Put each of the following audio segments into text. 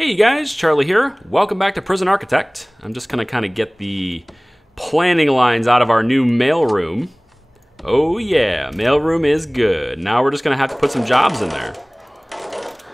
Hey you guys, Charlie here. Welcome back to Prison Architect. I'm just gonna kind of get the planning lines out of our new mailroom. Oh yeah, mailroom is good. Now we're just gonna have to put some jobs in there.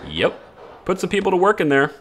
Yep, put some people to work in there,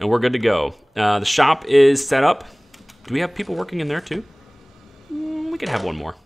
and we're good to go. Uh, the shop is set up. Do we have people working in there too? Mm, we could have one more.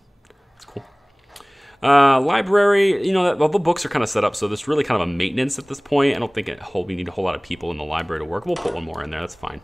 Uh, library, you know, all the books are kind of set up, so there's really kind of a maintenance at this point. I don't think it we need a whole lot of people in the library to work. We'll put one more in there, that's fine.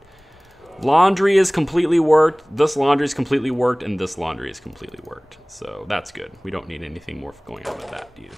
Laundry is completely worked, this laundry is completely worked, and this laundry is completely worked. So that's good. We don't need anything more going on with that either.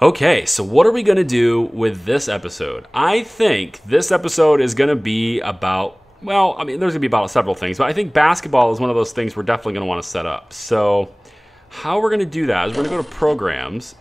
Okay, so what are we gonna do with this episode? I think this episode is gonna be about, well, I mean, there's gonna be about several things, but I think basketball is one of those things we're definitely gonna wanna set up. So how we're gonna do that is we're gonna go to programs.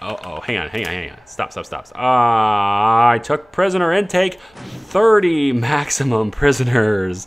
Oh, oh, hang on, hang on, hang on. Stop, stop, stop. Ah, uh, I took prisoner intake, 30 maximum prisoners.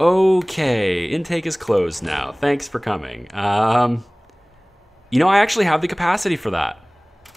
Okay, intake is closed now. Thanks for coming. Um, you know, I actually have the capacity for that.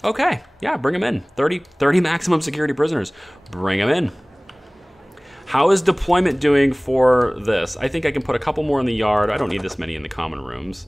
Okay, yeah, bring them in. 30, 30 maximum security prisoners. Bring them in. How is deployment doing for this? I think I can put a couple more in the yard. I don't need this many in the common rooms.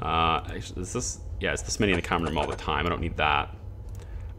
Uh, is this, yeah, it's this many in the common room all the time. I don't need that.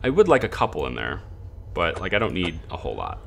I would like a couple in there, but like I don't need a whole lot.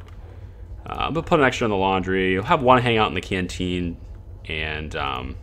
Uh, I'm gonna put an extra in the laundry. You'll have one hang out in the canteen, and um,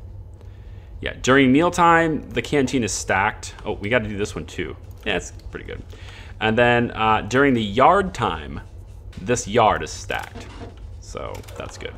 yeah, during mealtime, the canteen is stacked. Oh, we got to do this one too. Yeah, it's pretty good. And then uh, during the yard time, this yard is stacked, so that's good.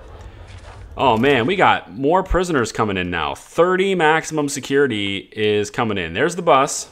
Oh man, we got more prisoners coming in now. 30 maximum security is coming in. There's the bus.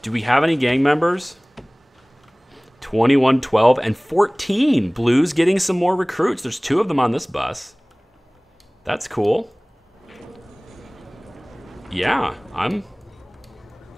Do we have any gang members? 21, 12, and 14. Blues getting some more recruits. There's two of them on this bus. That's cool. Yeah, I'm...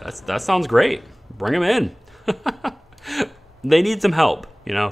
That's, that sounds great. Bring them in. they need some help, you know?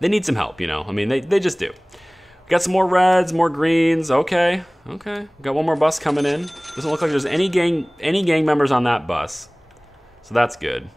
They need some help, you know? I mean, they, they just do. Got some more reds, more greens. Okay, okay. Got one more bus coming in. Doesn't look like there's any gang any gang members on that bus. So that's good.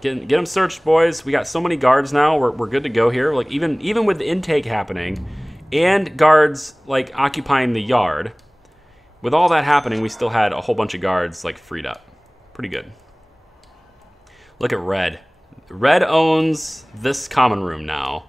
Get, get them searched, boys. We got so many guards now. We're, we're good to go here. Like even even with the intake happening and guards like occupying the yard, with all that happening, we still had a whole bunch of guards like freed up. Pretty good. Look at red. Red owns this common room now,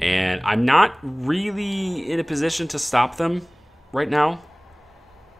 and I'm not really in a position to stop them right now.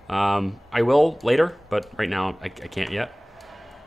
Um, I will later, but right now I, I can't yet.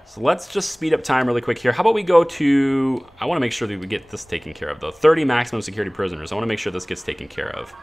So let's just speed up time really quick here. How about we go to, I want to make sure that we get this taken care of though. 30 maximum security prisoners. I want to make sure this gets taken care of.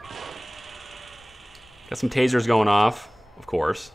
Got some tasers going off, of course.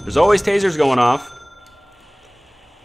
There's always tasers going off.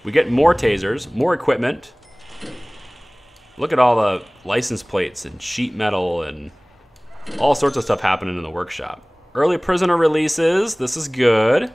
We get more tasers, more equipment. Look at all the license plates and sheet metal and all sorts of stuff happening in the workshop. Early prisoner releases, this is good.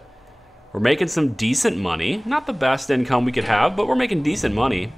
We're making some decent money. Not the best income we could have, but we're making decent money.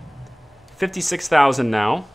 56,000 now.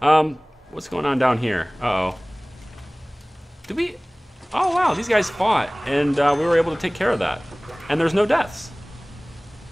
Um, what's going on down here? Uh-oh. Did we... Oh, wow, these guys fought, and uh, we were able to take care of that. And there's no deaths.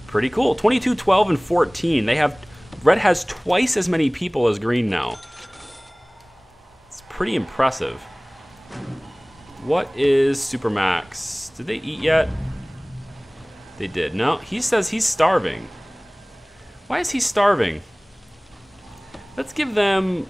Pretty cool. 22, 12, and 14. They have Red has twice as many people as green now. It's pretty impressive. What is Supermax? Did they eat yet? They did. No, he says he's starving. Why is he starving? Let's give them...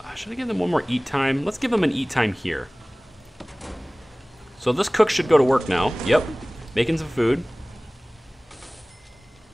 Uh, should I give them one more eat time? Let's give them an eat time here. So this cook should go to work now. Yep. Making some food.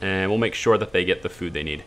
And we'll make sure that they get the food they need.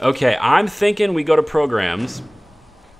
Okay, I'm thinking we go to programs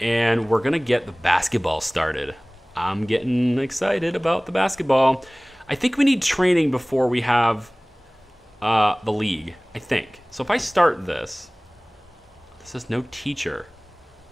and we're gonna get the basketball started. I'm getting excited about the basketball. I think we need training before we have uh, the league, I think. So if I start this, this says no teacher.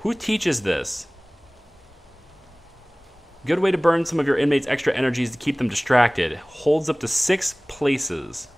Who teaches this? Good way to burn some of your inmates' extra energies to keep them distracted. Holds up to six places.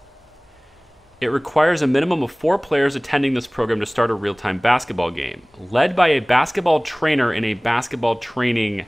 It requires a minimum of four players attending this program to start a real-time basketball game, led by a basketball trainer in a basketball training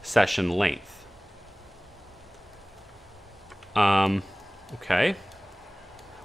session length. Um, okay.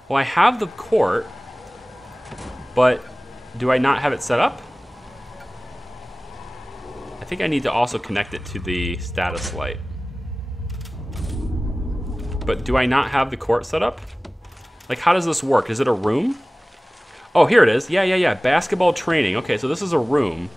Well, I have the court. But do I not have it set up? I think I need to also connect it to the status light. But do I not have the court set up? Like, how does this work? Is it a room? Oh, here it is. Yeah, yeah, yeah. Basketball training. Okay, so this is a room.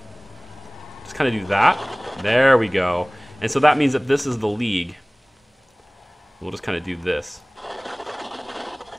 Just kind of do that. There we go. And so that means that this is the league. We'll just kind of do this.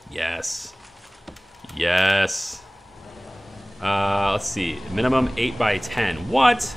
Yes. Yes. Uh, let's see. Minimum 8 by 10. What?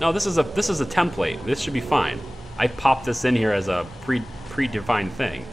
No, this is a this is a template. This should be fine. I popped this in here as a pre predefined thing.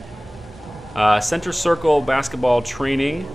Uh, center circle basketball training.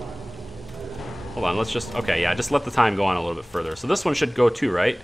Hold on, let's just, okay, yeah, just let the time go on a little bit further. So this one should go too, right?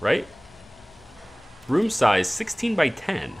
Right? Room size, 16 by 10.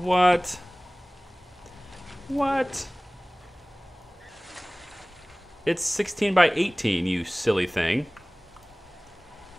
What? What? It's 16 by 18, you silly thing.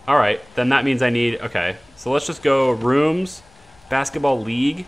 All right, then that means I need, okay. So let's just go rooms, basketball league,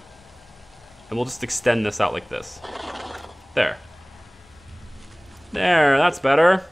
and we'll just extend this out like this. There. There, that's better.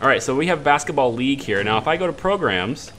All right, so we have basketball league here. Now, if I go to programs,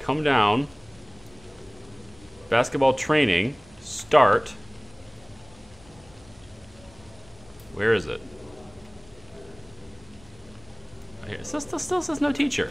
come down, basketball training, start. Where is it? Here, it still, still says no teacher.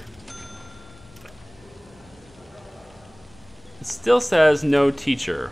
It still says no teacher.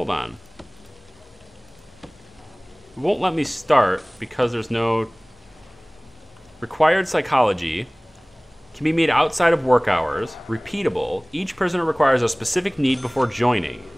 Hold on. It won't let me start because there's no required psychology can be made outside of work hours, repeatable. Each prisoner requires a specific need before joining.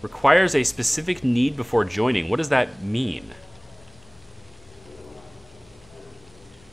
Requires a specific need before joining. What does that mean?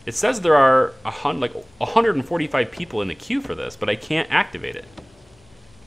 It says there are a hun like 145 people in the queue for this, but I can't activate it.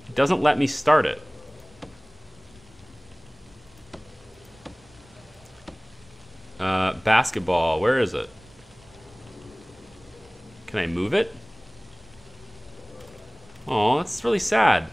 It doesn't let me start it. Uh, basketball, where is it? Can I move it? Oh, that's really sad.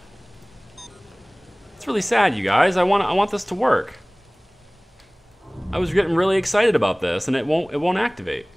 It's really sad, you guys. I want I want this to work. I was getting really excited about this, and it won't it won't activate.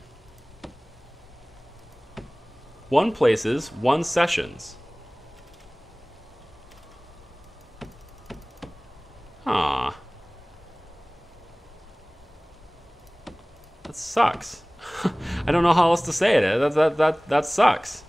One places, one sessions. Ah. That sucks. I don't know how else to say it. That, that, that, that sucks.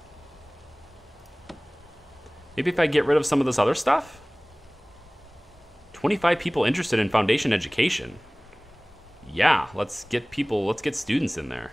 Maybe if I get rid of some of this other stuff? 25 people interested in foundation education. Yeah, let's get people, let's get students in there.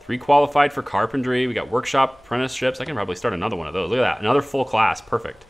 Three qualified for carpentry. We got workshop apprenticeships. I can probably start another one of those. Look at that. Another full class. Perfect.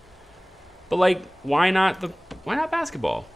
But like, why not the why not basketball?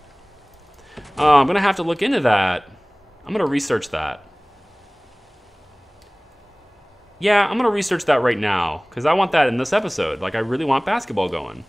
Uh, I'm gonna have to look into that. I'm gonna research that. Yeah, I'm gonna research that right now because I want that in this episode. Like, I really want basketball going.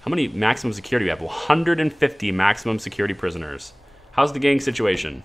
How many maximum security we have? 150 maximum security prisoners. How's the gang situation?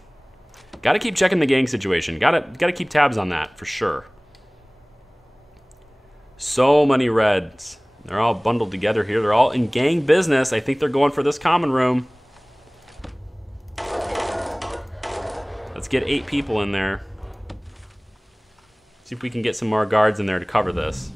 Got to keep checking the gang situation. Got to got to keep tabs on that for sure. So many reds. They're all bundled together here. They're all in gang business. I think they're going for this common room. Let's get eight people in there. See if we can get some more guards in there to cover this.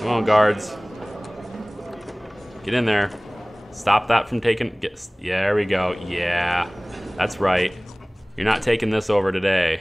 Come on, guards. Get in there. Stop that from taking... Get, there we go. Yeah, that's right. You're not taking this over today.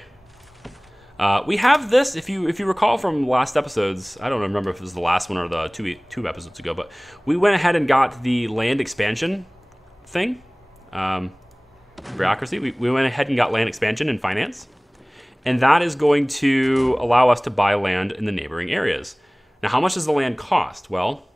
Uh, we have this, if you if you recall from last episodes, I don't remember if it was the last one or the two, two episodes ago, but we went ahead and got the land expansion thing. Um, bureaucracy. We, we went ahead and got land expansion and finance. And that is going to allow us to buy land in the neighboring areas. Now, how much does the land cost? Well,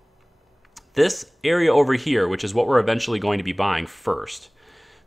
this area over here, which is what we're eventually going to be buying first,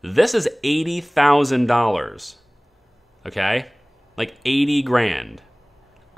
this is $80,000. Okay? Like 80 grand.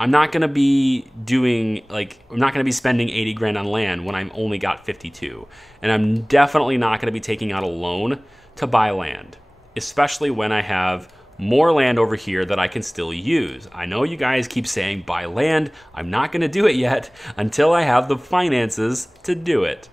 I'm not to be doing, like, I'm not to be spending 80 grand on land when I'm only got 52. And I'm definitely not to be taking out a loan to buy land, especially when I have more land over here that I can still use. I know you guys keep saying buy land. I'm not to do it yet until I have the finances to do it.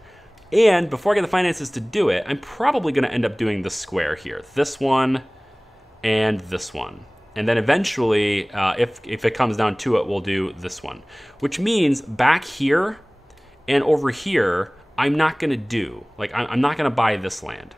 And before I get the finances to do it, I'm probably to end up doing the square here. This one and this one. And then eventually, uh, if, if it comes down to it, we'll do this one. Which means back here and over here, I'm not going to do. Like, I'm not going to buy this land.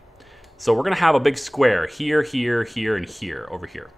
So we're going to have a big square here, here, here, and here, over here.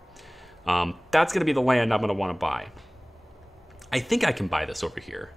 Um, that's going to be the land I'm going to want to buy. I think I can buy this over here.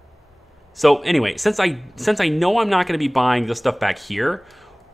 So anyway, since I since I know I'm not going to be buying this stuff back here,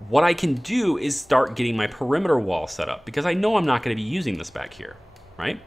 what I can do is start getting my perimeter wall set up because I know I'm not going to be using this back here, right?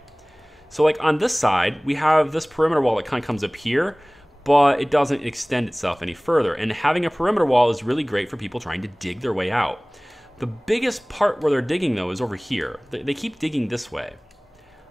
So like on this side, we have this perimeter wall that kind of comes up here, but it doesn't extend itself any further. And having a perimeter wall is really great for people trying to dig their way out. The biggest part where they're digging though is over here. They, keep digging this way.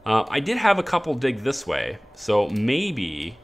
Uh, I did have a couple dig this way, so maybe...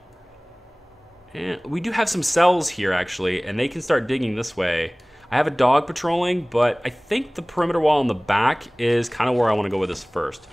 Eh, we do have some cells here actually, and they can start digging this way. I have a dog patrolling, but I think the perimeter wall in the back is kind of where I want to go with this first.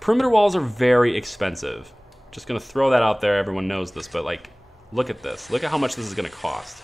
Perimeter walls are very expensive. Just gonna throw that out there, everyone knows this, but like, look at this. Look at how much this is gonna cost.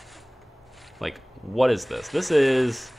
Like, what is this? This is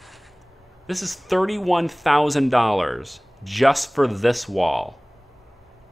this is $31,000 just for this wall.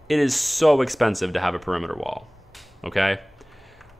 It is so expensive to have a perimeter wall, okay?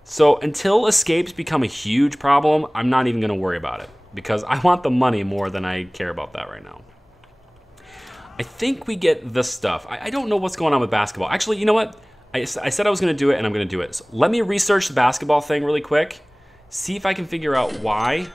So until escapes become a huge problem, I'm not even gonna worry about it because I want the money more than I care about that right now. I think we get this stuff. I, I don't know what's going on with basketball. Actually, you know what? I, I said I was gonna do it and I'm gonna do it. So let me research the basketball thing really quick, see if I can figure out why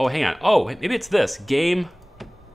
Oh, hang on. Oh, maybe it's this. Game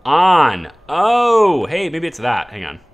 on. Oh, hey, maybe it's that. Hang on.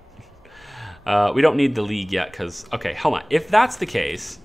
Uh, we don't need the league yet because, okay, hold on. If that's the case,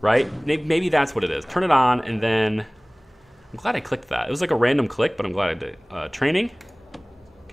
right, maybe that's what it is. Turn it on and then, I'm glad I clicked that. It was like a random click, but I'm glad I did. Uh, training.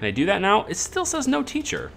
Can I do that now? It still says no teacher.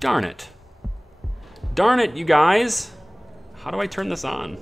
Darn it. Darn it, you guys. How do I turn this on?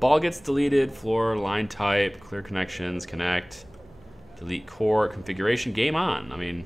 Ball gets deleted, floor, line type, clear connections, connect, delete core, configuration, game on. I mean,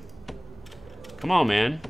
come on, man.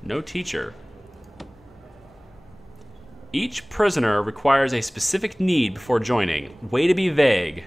No teacher. Each prisoner requires a specific need before joining. Way to be vague.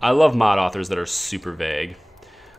I love mod authors that are super vague.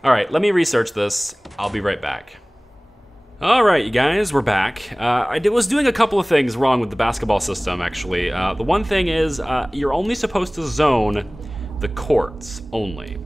All right, let me research this. I'll be right back. All right, you guys, we're back. Uh, I was doing a couple of things wrong with the basketball system, actually. Uh, the one thing is uh, you're only supposed to zone the courts only,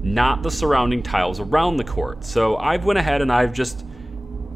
not the surrounding tiles around the court. So I've went ahead and I've just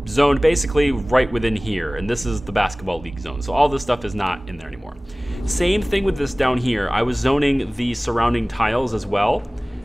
zoned basically right within here, and this is the basketball league zone. So all this stuff is not in there anymore. Same thing with this down here. I was zoning the surrounding tiles as well,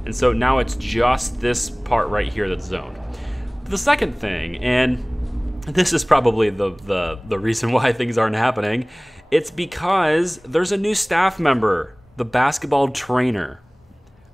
and so now it's just this part right here that's zoned. The second thing, and this is probably the, the, the reason why things aren't happening. It's because there's a new staff member, the basketball trainer.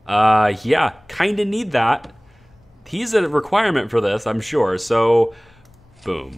Uh, yeah, kind of need that. He's a requirement for this, I'm sure. So, boom.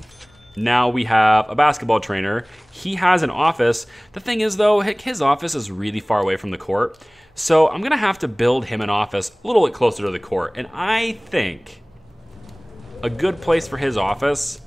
Now we have a basketball trainer. He has an office. The thing is, though, his office is really far away from the court. So I'm to have to build him an office a little bit closer to the court. And I think a good place for his office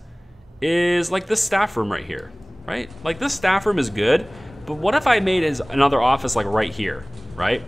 is like this staff room right here, right? Like this staff room is good, but what if I made his another office like right here, right?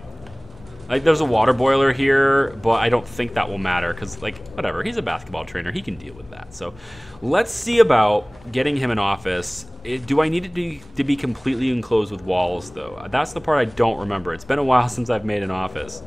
Like there's a water boiler here, but I don't think that will matter because like whatever, he's a basketball trainer, he can deal with that. So let's see about getting him an office. Do I need it to be, to be completely enclosed with walls though? That's the part I don't remember. It's been a while since I've made an office.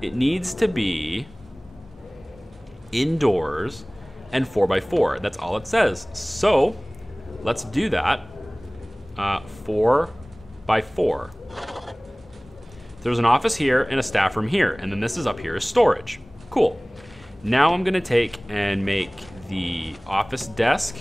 It needs to be indoors and 4x4. That's all it says. So let's do that. Uh, 4 by 4. There's an office here and a staff room here, and then this is up here is storage. Cool. Now I'm gonna take and make the office desk.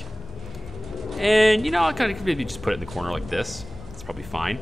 And you know, I'll kind of maybe just put it in the corner like this. It's probably fine.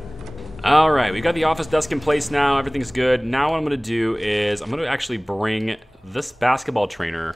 All right, we've got the office desk in place now. Everything's good. Now what I'm gonna do is I'm gonna actually bring this basketball trainer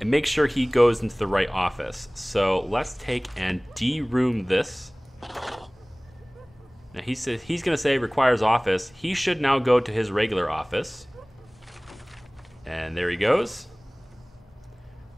and make sure he goes into the right office. So let's take and de-room this. Now he says he's gonna say requires office. He should now go to his regular office. And there he goes.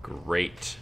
Great.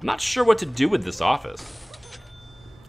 I'm not sure what to do with this office.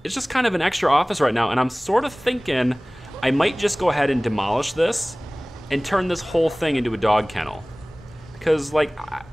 It's just kind of an extra office right now, and I'm sort of thinking I might just go ahead and demolish this and turn this whole thing into a dog kennel. Because, like, I,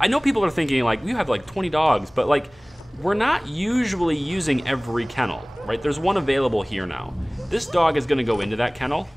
I know people are thinking, like, we have, like, 20 dogs, but, like, we're not usually using every kennel, right? There's one available here now. This dog is going to go into that kennel.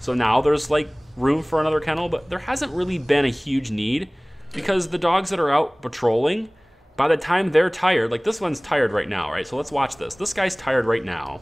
So now there's, like, room for another kennel, but there hasn't really been a huge need because the dogs that are out patrolling, by the time they're tired, like this one's tired right now, right? So let's watch this. This guy's tired right now.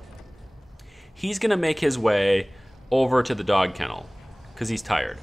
He's gonna make his way over to the dog kennel because he's tired,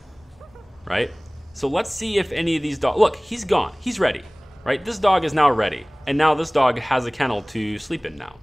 right? So let's see if any of these dogs, look, he's gone, he's ready, right? This dog is now ready. And now this dog has a kennel to sleep in now.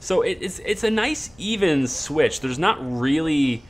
So it, it's, it's a nice even switch. There's not really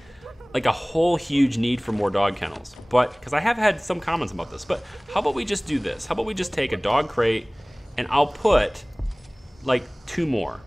like a whole huge need for more dog kennels. But, because I have had some comments about this, but how about we just do this? How about we just take a dog crate and I'll put like two more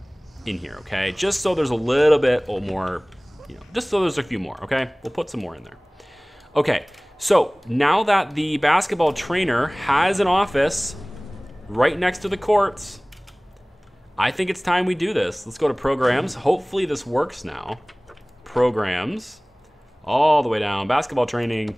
in here, okay? Just so there's a little bit or more, you know, just so there's a few more, okay? We'll put some more in there. Okay, so now that the basketball trainer has an office right next to the courts, I think it's time we do this. Let's go to programs. Hopefully this works now. Programs all the way down. Basketball training.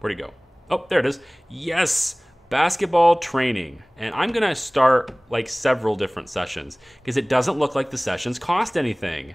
Where'd he go? Oh, there it is. Yes, basketball training. And I'm gonna start like several different sessions because it doesn't look like the sessions cost anything.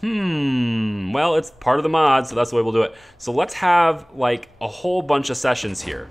Hmm, well, it's part of the mod, so that's the way we'll do it. So let's have like a whole bunch of sessions here.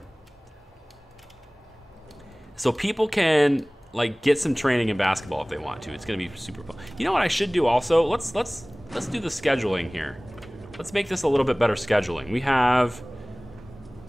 So people can like get some training in basketball if they want to. It's gonna be super fun. You know what I should do also? Let's let's let's do the scheduling here. Let's make this a little bit better scheduling. We have,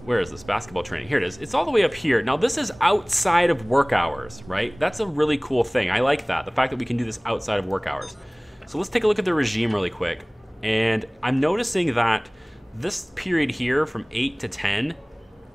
where is this basketball training? Here it is. It's all the way up here. Now this is outside of work hours, right? That's a really cool thing. I like that, the fact that we can do this outside of work hours. So let's take a look at the regime really quick. And I'm noticing that this period here from 8 to 10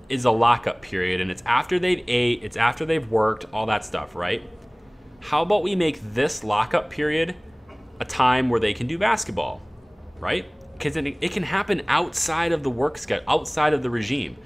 is a lockup period and it's after they've ate, it's after they've worked, all that stuff, right? How about we make this lockup period a time where they can do basketball, right? Because it, can happen outside of the work schedule, outside of the regime.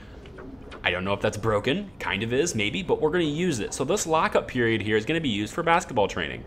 I don't know if that's broken, kind of is, maybe, but we're gonna use it. So this lockup period here is gonna be used for basketball training.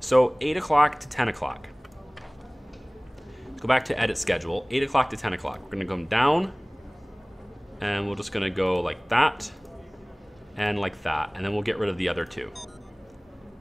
So 8 o'clock to 10 o'clock. Go back to edit schedule, 8 o'clock to 10 o'clock. We're gonna come down, and we're just gonna go like that, and like that, and then we'll get rid of the other two.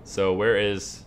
So where is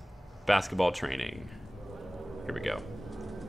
basketball training? Here we go.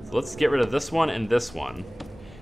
So let's get rid of this one and this one.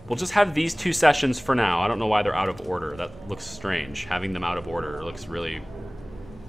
We'll just have these two sessions for now. I don't know why they're out of order. That looks strange. Having them out of order looks really,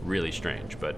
really strange, but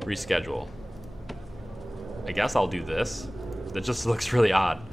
reschedule. I guess I'll do this. That just looks really odd.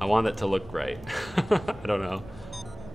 I want it to look right. I don't know.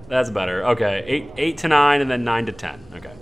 That's better. Okay, eight, eight to nine and then nine to 10. Okay.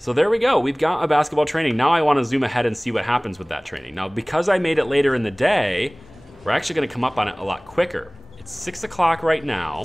So there we go, we've got a basketball training. Now I wanna zoom ahead and see what happens with that training. Now because I made it later in the day, we're actually gonna come up on it a lot quicker. It's six o'clock right now.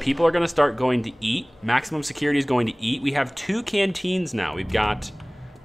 People are gonna start going to eat. Maximum security is going to eat. We have two canteens now. We've got,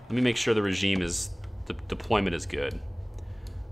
let me make sure the regime is, the deployment is good.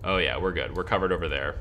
Oh yeah, we're good. We're covered over there.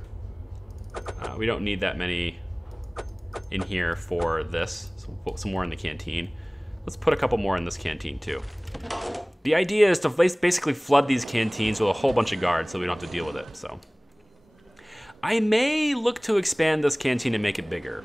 Uh, we don't need that many in here for this. So we'll put some more in the canteen. Let's put a couple more in this canteen too. The idea is to basically flood these canteens with a whole bunch of guards so we don't have to deal with it, so. I may look to expand this canteen and make it bigger.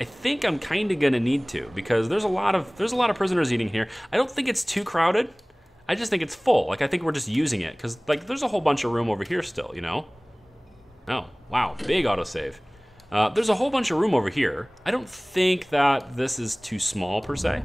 I think I'm kind of gonna need to because there's a lot of there's a lot of prisoners eating here. I don't think it's too crowded. I just think it's full. Like I think we're just using it because like there's a whole bunch of room over here still, you know. Oh wow, big autosave. Uh, there's a whole bunch of room over here. I don't think that this is too small per se.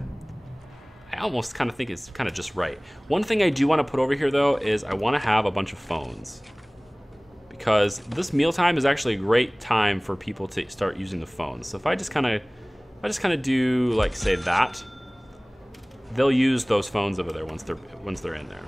I almost kind of think it's kind of just right. One thing I do want to put over here though is I want to have a bunch of phones. Because this mealtime is actually a great time for people to start using the phones. So if I just kind of, I just kind of do like say that, they'll use those phones over there once they're once they're in there.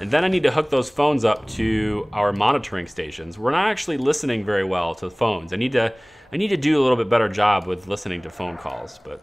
And then I need to hook those phones up to our monitoring stations. We're not actually listening very well to the phones. I need to I need to do a little bit better job with listening to phone calls, but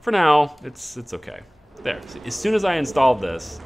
for now, it's it's okay. There. As soon as I install this,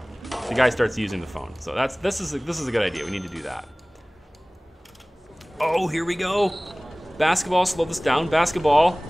the guy starts using the phone. So that's this is a, this is a good idea. We need to do that. Oh, here we go. Basketball, slow this down. Basketball.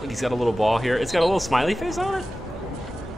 Look, he's got a little ball here. It's got a little smiley face on it.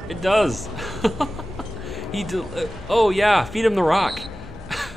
It does. he do uh, oh yeah, feed him the rock.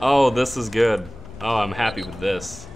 oh, this is good. Oh, I'm happy with this.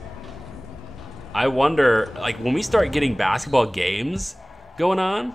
I wonder, like, when we start getting basketball games going on,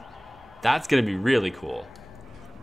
that's gonna be really cool.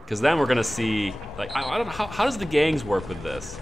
Because then we're gonna see, like, I, I don't know, how, how does the gangs work with this?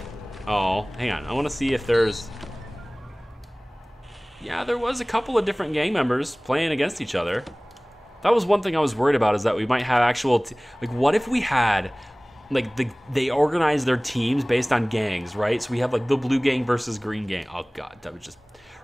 Oh, hang on, I wanna see if there's, yeah, there was a couple of different gang members playing against each other. That was one thing I was worried about is that we might have actual, like, what if we had, like, the, they organize their teams based on gangs, right? So we have, like, the blue gang versus green gang. Oh, God, that was just,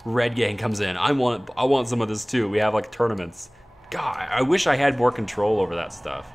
red gang comes in. I want, I want some of this, too. We have, like, tournaments. God, I wish I had more control over that stuff.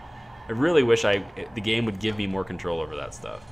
I really wish I the game would give me more control over that stuff.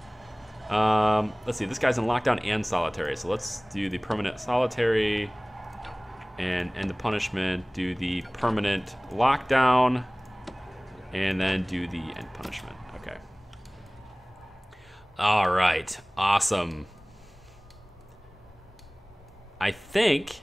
Um, let's see, this guy's in lockdown and solitary, so let's do the permanent solitary and end the punishment, do the permanent lockdown, and then do the end punishment. Okay. All right, awesome. I think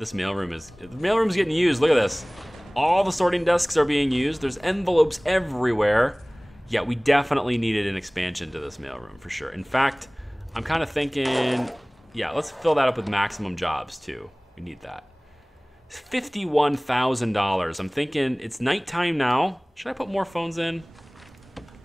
this mailroom is, the mailroom's getting used, look at this. All the sorting desks are being used, there's envelopes everywhere. Yeah, we definitely needed an expansion to this mailroom for sure. In fact, I'm kind of thinking, yeah, let's fill that up with maximum jobs too. We need that. $51,000. I'm thinking it's nighttime now. Should I put more phones in?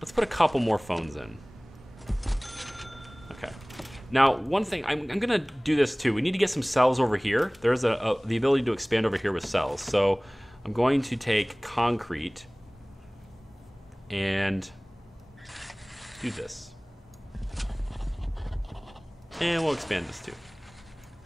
Let's put a couple more phones in. Now, one thing, I'm, I'm gonna do this too. We need to get some cells over here. There's a, a, the ability to expand over here with cells. So I'm going to take concrete and do this. And we'll expand this too.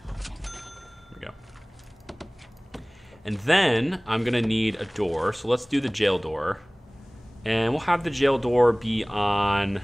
There we go. And then I'm gonna need a door. So let's do the jail door. And we'll have the jail door be on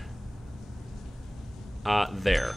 uh, there.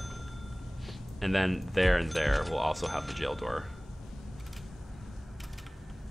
And then there and there we'll also have the jail door.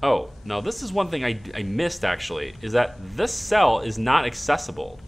Oh, now this is one thing I, I missed actually, is that this cell is not accessible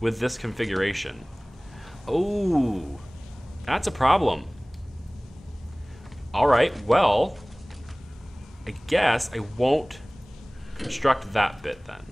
with this configuration. Oh, that's a problem. All right, well, I guess I won't construct that bit then.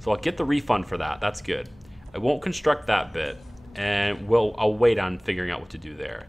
So I'll get the refund for that. That's good. I won't construct that bit, and we'll I'll wait on figuring out what to do there.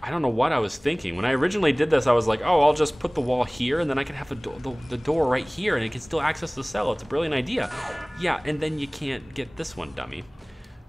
I don't know what I was thinking. When I originally did this, I was like, oh, I'll just put the wall here, and then I can have do the, the door right here, and it can still access the cell. It's a brilliant idea. Yeah, and then you can't get this one, dummy.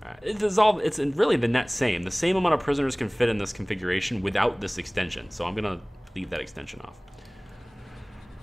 Uh, it is all, it's really the net same. The same amount of prisoners can fit in this configuration without this extension. So I'm going to leave that extension off.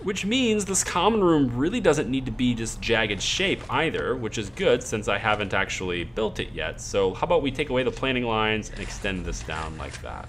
Which means this common room really doesn't need to be just jagged shape either, which is good since I haven't actually built it yet. So how about we take away the planning lines and extend this down like that.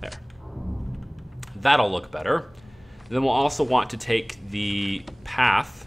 There. That'll look better. Then we'll also want to take the path,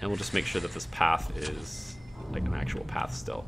and we'll just make sure that this path is like an actual path still.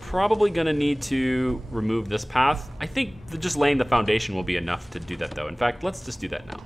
Probably gonna need to remove this path. I think just laying the foundation will be enough to do that though. In fact, let's just do that now.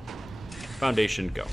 Foundation, go.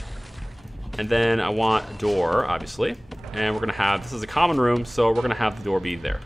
And then I want a door, obviously. And we're gonna have, this is a common room, so we're gonna have the door be there.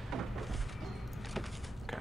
Okay,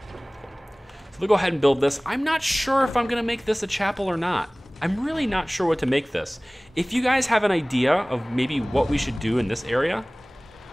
So we'll go ahead and build this. I'm not sure if I'm gonna make this a chapel or not. I'm really not sure what to make this. If you guys have an idea of maybe what we should do in this area,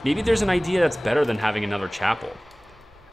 maybe there's an idea that's better than having another chapel.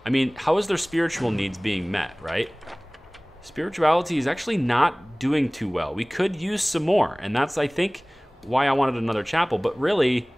I mean, how is their spiritual needs being met, right? Spirituality is actually not doing too well. We could use some more, and that's, I think, why I wanted another chapel. But really,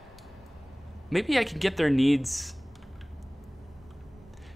maybe I can get their needs.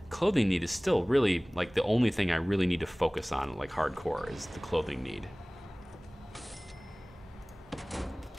Clothing need is still really like the only thing I really need to focus on, like hardcore, is the clothing need.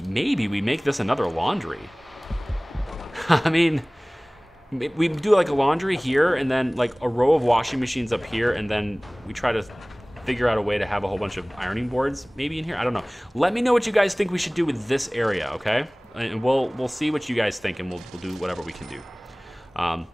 Maybe we make this another laundry. I mean, we do like a laundry here and then like a row of washing machines up here and then we try to figure out a way to have a whole bunch of ironing boards maybe in here. I don't know. Let me know what you guys think we should do with this area, okay? And we'll we'll see what you guys think and we'll, we'll do whatever we can do. Um,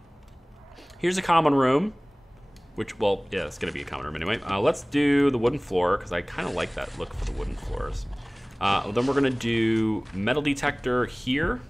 here's a common room, which, well, yeah, it's going to be a common room anyway. Uh, let's do the wooden floor because I kind of like that look for the wooden floors. Uh, then we're going to do metal detector here.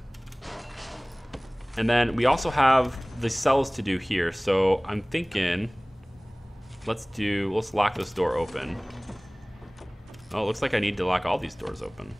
And then we also have the cells to do here. So I'm thinking, let's do, let's lock this door open. Oh, it looks like I need to lock all these doors open.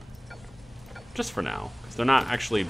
Just for now. Because they're not actually...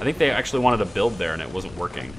I think they actually wanted to build there and it wasn't working.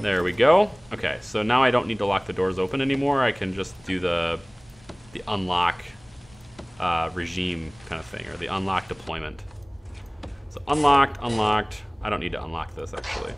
There we go. Okay, so now I don't need to lock the doors open anymore. I can just do the the unlock uh, regime kind of thing, or the unlock deployment. So unlocked, unlocked. I don't need to unlock this, actually.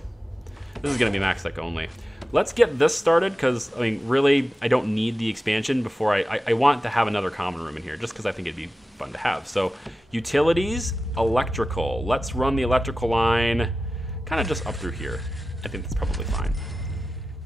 This is going to be max sec only. Let's get this started, because, I mean, really, I don't need the expansion before I... I, I want to have another common room in here, just because I think it'd be fun to have. So, utilities, electrical. Let's run the electrical line kind of just up through here. I think that's probably fine.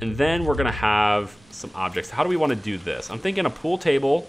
And then we're gonna have some objects. How do we wanna do this? I'm thinking a pool table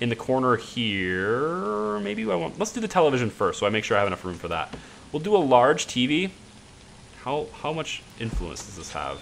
in the corner here. Maybe I want, let's do the television first so I make sure I have enough room for that. We'll do a large TV. How, how much influence does this have?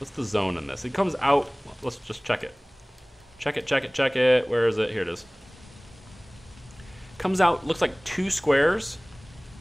What's the zone in this? It comes out, let's just check it. Check it, check it, check it. Where is it? Here it is. Comes out, looks like two squares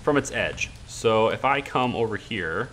from its edge. So if I come over here,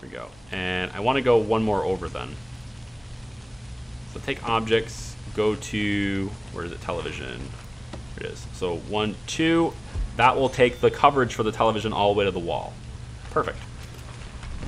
we go, and I want to go one more over then. So take objects, go to, where is it, television, here it is. So one, two, that will take the coverage for the television all the way to the wall. Perfect.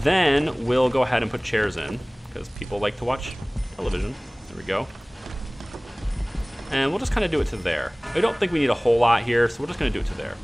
Then we'll go ahead and put chairs in, because people like to watch television. There we go. And we'll just kind of do it to there. I don't think we need a whole lot here, so we're just going to do it to there.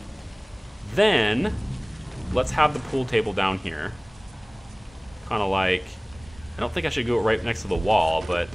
Then, let's have the pool table down here. Kind of like, I don't think I should go right next to the wall, but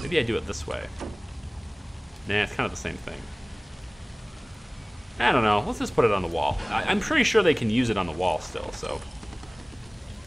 maybe I do it this way. Nah, it's kind of the same thing. I don't know. Let's just put it on the wall. I am pretty sure they can use it on the wall still, so.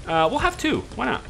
Uh, we'll have two. Why not?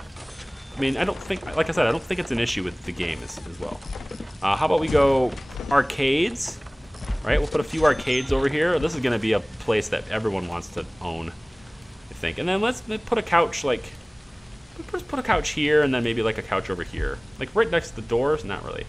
I mean, I don't think, like I said, I don't think it's an issue with the game as, as well. Uh, how about we go arcades? Right, we'll put a few arcades over here. This is going to be a place that everyone wants to own, I think. And then let's put a couch, like, let's put a couch here and then maybe like a couch over here. Like right next to the doors? Not really.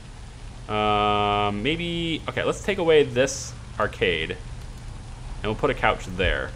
Um, maybe, okay, let's take away this arcade and we'll put a couch there.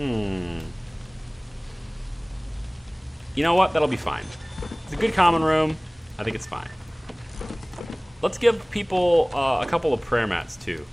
Hmm. You know what? That'll be fine. It's a good common room. I think it's fine. Let's give people uh, a couple of prayer mats too.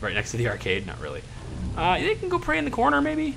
Right next to the arcade, not really. Uh, they can go pray in the corner maybe.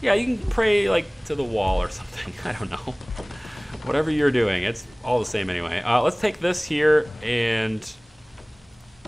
Yeah, you can pray like to the wall or something. I don't know. Whatever you're doing, it's all the same anyway. Uh, let's take this here and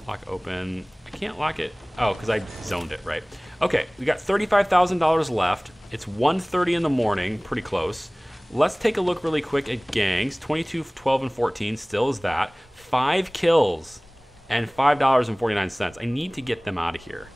lock open. I can't lock it. Oh, because I zoned it, right. Okay, we got $35,000 left. It's 1.30 in the morning, pretty close. Let's take a look really quick at gangs. 22, 12, and 14 still is that five kills and $5.49. I need to get them out of here.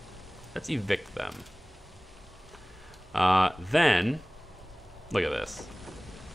Let's evict them. Uh, then, look at this.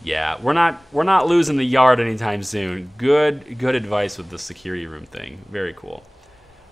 Yeah, we're not we're not losing the yard anytime soon. Good good advice with the security room thing. Very cool.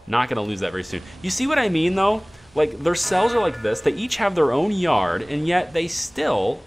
Not gonna lose that very soon. You see what I mean though? Like their cells are like this. They each have their own yard, and yet they still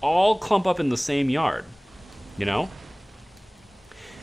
all clump up in the same yard. You know?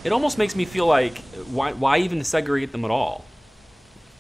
it almost makes me feel like why, why even segregate them at all?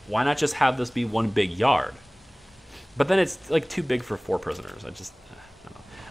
Why not just have this be one big yard? But then it's like too big for four prisoners. I just,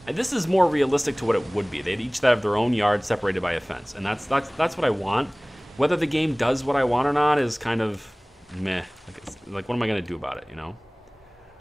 I this is more realistic to what it would be. They'd each have their own yard separated by a fence, and that's that's that's what I want. Whether the game does what I want or not is kind of meh. Like, like what am I gonna do about it? You know?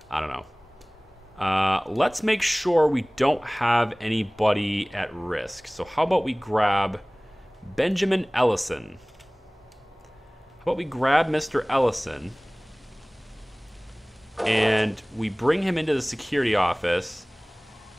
I don't know. Uh, let's make sure we don't have anybody at risk. So how about we grab Benjamin Ellison. How about we grab Mr. Ellison and we bring him into the security office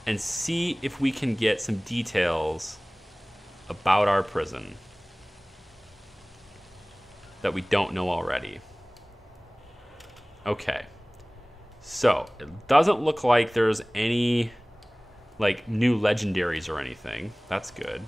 and see if we can get some details about our prison that we don't know already. Okay. So, it doesn't look like there's any like new legendaries or anything. That's good.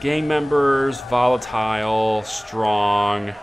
Gang members, volatile, strong.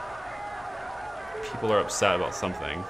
People are upset about something.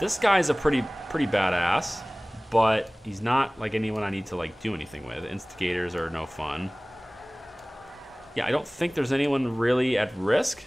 This guy's a pretty pretty badass, but he's not like anyone I need to like do anything with. Instigators are no fun. Yeah, I don't think there's anyone really at risk.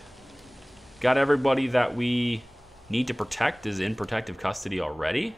Got everybody that we need to protect is in protective custody already.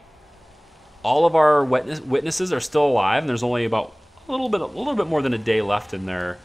all of our witness, witnesses are still alive, and there's only about a little bit, a little bit more than a day left in there,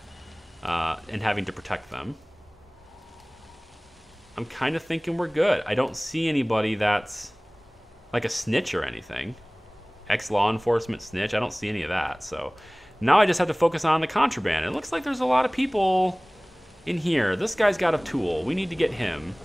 uh, in having to protect them. I'm kind of thinking we're good. I don't see anybody that's like a snitch or anything. Ex law enforcement snitch. I don't see any of that. So now I just have to focus on the contraband. It looks like there's a lot of people in here. This guy's got a tool. We need to get him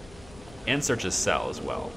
and search his cell as well.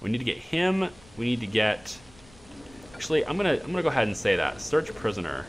We need to get him. We need to get. Actually, I'm gonna I'm gonna go ahead and say that search prisoner.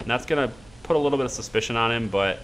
And that's gonna put a little bit of suspicion on him, but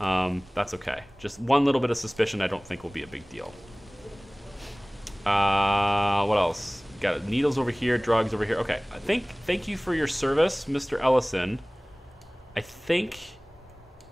um, that's okay. Just one little bit of suspicion I don't think will be a big deal. Uh, what else? Got needles over here, drugs over here. Okay, I think, thank you for your service, Mr. Ellison. I think,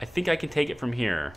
I think I can take it from here.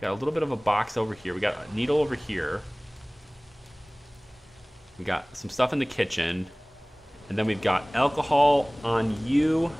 Got a little bit of a box over here. We got a needle over here. We got some stuff in the kitchen. And then we've got alcohol on you.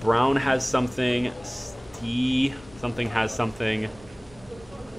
Brown has something. Steve Something has something.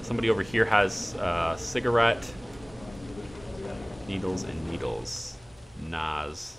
Somebody over here has a cigarette. Needles and needles. Nas.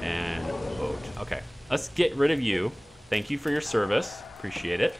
And boat. Okay, let's get rid of you. Thank you for your service. Appreciate it.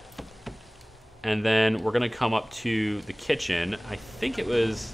And then we're gonna come up to the kitchen. I think it was,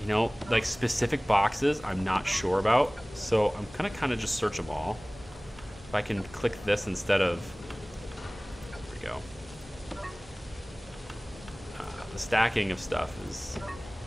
you know, like specific boxes I'm not sure about. So I'm gonna kind of just search them all. If I can click this instead of There we go. Uh, the stacking of stuff is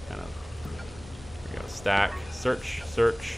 kind of, there we go, stack, search, search,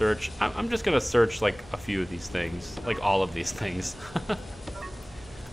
search. I'm, I'm just gonna search like a few of these things, like all of these things.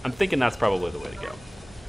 I'm thinking that's probably the way to go.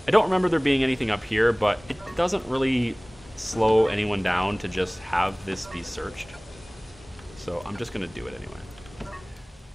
I don't remember there being anything up here, but it doesn't really slow anyone down to just have this be searched. So I'm just gonna do it anyway.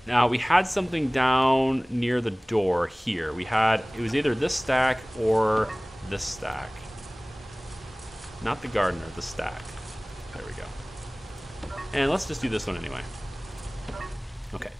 Now, we had something down near the door here. We had, it was either this stack or this stack. Not the gardener, the stack. And let's just do this one anyway. Okay.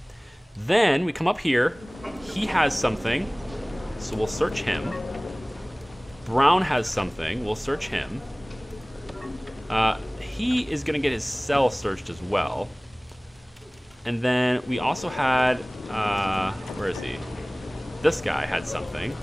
Then we come up here. He has something, so we'll search him. Brown has something, we'll search him. Uh, he is going to get his cell searched as well. And then we also had, uh, where is he? This guy had something.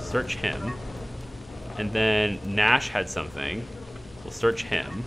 Search him. And then Nash had something. We'll search him.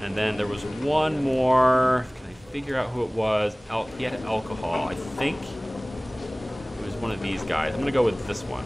And then there was one more. Can I figure out who it was? Al he had alcohol. I think it was one of these guys. I'm going to go with this one.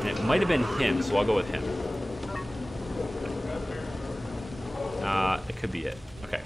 And it might have been him, so I'll go with him. Uh, it could be it. Okay.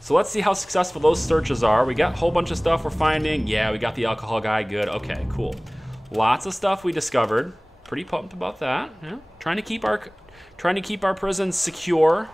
So let's see how successful those searches are. We got a whole bunch of stuff we're finding. Yeah, we got the alcohol guy. Good. Okay, cool. Lots of stuff we discovered. Pretty pumped about that. Yeah. Trying to keep our trying to keep our prisons secure.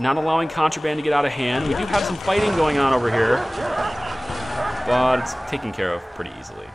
Not allowing contraband to get out of hand. We do have some fighting going on over here. But it's taken care of pretty easily.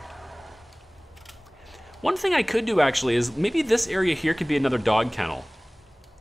One thing I could do actually is maybe this area here could be another dog kennel.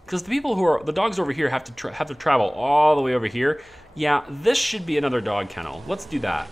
Because the people who are, the dogs over here have to, have to travel all the way over here. Yeah, this should be another dog kennel. Let's do that.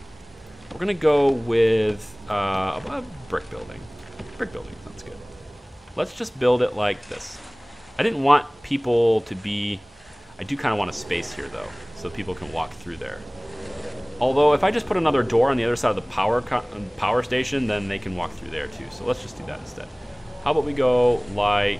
We're gonna go with uh, a brick building. Brick building, that's good. Let's just build it like this. I didn't want people to be, I do kind of want a space here though, so people can walk through there. Although if I just put another door on the other side of the power power station, then they can walk through there too. So let's just do that instead. How about we go like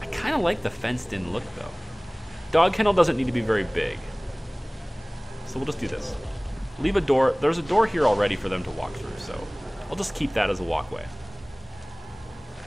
I kind of like the fenced-in look, though. Dog kennel doesn't need to be very big. So we'll just do this. Leave a door. There's a door here already for them to walk through, so I'll just keep that as a walkway.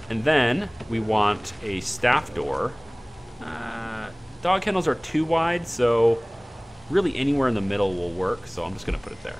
And then we want a staff door. Uh, dog kennels are too wide, so really anywhere in the middle will work, so I'm just going to put it there.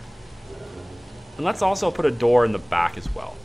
And let's also put a door in the back as well.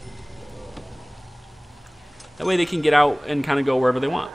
That way they can get out and kind of go wherever they want.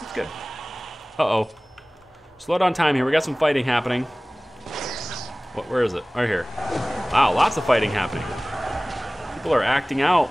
That's good. Uh-oh. Slow down time here. We got some fighting happening. What, where is it? Right here. Wow, lots of fighting happening. People are acting out.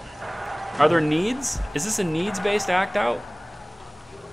Are there needs? Is this a needs-based act out?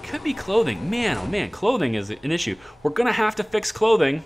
Could be clothing. Man, oh man, clothing is an issue. We're gonna have to fix clothing,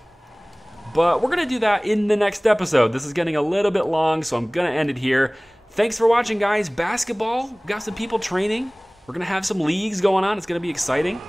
but we're gonna do that in the next episode. This is getting a little bit long, so I'm gonna end it here. Thanks for watching, guys. Basketball, got some people training. We're gonna have some leagues going on. It's gonna be exciting.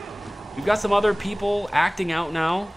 We've got some other people acting out now.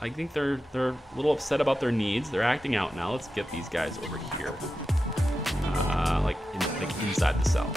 I think they're they're a little upset about their needs. They're acting out now. Let's get these guys over here, uh, like like inside the cell.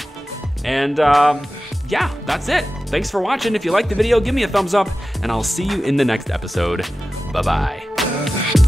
And um, yeah, that's it. Thanks for watching. If you liked the video, give me a thumbs up, and I'll see you in the next episode. Bye bye.